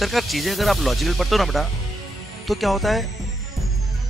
सरकार चीज़ें अगर आप लॉजिकल पढ़ते हो ना बेटा तो क्या होता है?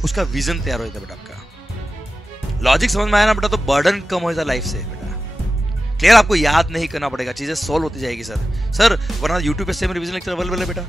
उसका विजन तैयार हो जाता है बेटा आपका। लॉजिक समझ में आया ना बेटा तो बर्डन कम हो जाता लाइफ से, बेटा। क्लियर आपको याद नहीं करना पड़ेगा, चीज़ें सॉल्व होती जाएगी सर सर वरना यूट्यूब पे सेम रिविजन लेक्चर अवेलेबल है बेटा।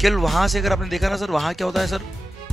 केवल वहाँ से अगर आपने देखा ना सर वहाँ क्या होता है सर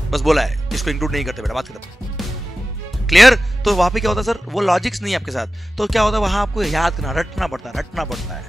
बस बोला है, इसको इंक्लूड नहीं करते बेटा, बात करते क्लियर तो वहाँ पे क्या होता है सर वो लॉजिक्स नहीं है आपके साथ। तो क्या होता है, वहाँ आपको याद करना, रटना पड़ता है, रटना पड़ता है।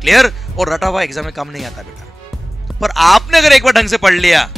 क्लियर? और रटा हुआ एग्ज़ाम में काम नहीं आता बेटा। पर आपने अगर एक बार ढंग से पढ़ लिया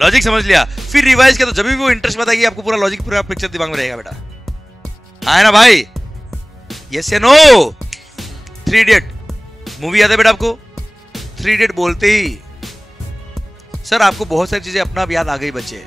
लॉजिक समझ लिया, फिर रिवाइज किया तो जब भी वो इंटरेस्ट बताएगी आपको पूरा लॉजिक पूरा पिक्चर दिमाग में रहेगा बेटा। हाँ ना भाई? यस या नो थ्री इडियट मूवी याद है बेटा आपको? थ्री इडियट बोलते ही। सर आपको बहुत सारी चीज़ें अपना याद आ गई, बच्चे।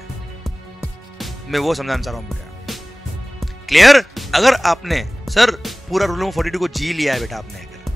मैं वो समझाना चाह रहा हूँ बेटा। क्लियर अगर आपने सर पूरा रूल फोर्टी को जी लिया है बेटा आपने अगर।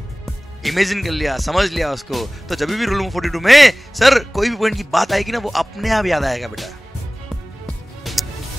इमेजिन कर लिया, समझ लिया उसको। तो जब भी रूल फोर्टी में सर कोई भी पॉइंट की बात आएगी ना, वो अपने आप याद आएगा बेटा।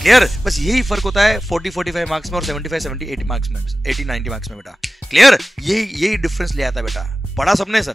क्लियर बस यही फ़र्क होता है 40 45 मार्क्स में और 75 70 80 मार्क्स में 80 90 मार्क्स में बेटा। क्लियर यही यही डिफरेंस ले आता है बेटा। पढ़ा सबने, सर।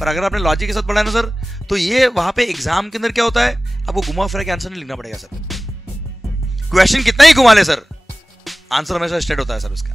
पर अगर आपने लॉजिक के साथ पढ़ा ना, सर तो ये वहाँ पे एग्ज़ाम के अंदर क्या होता है? आपको घुमा फिरा के आंसर नहीं लिखना पड़ेगा, सर। क्वेश्चन कितना ही घुमा ले, सर। आंसर हमेशा स्टेट होता है, सर, उसका।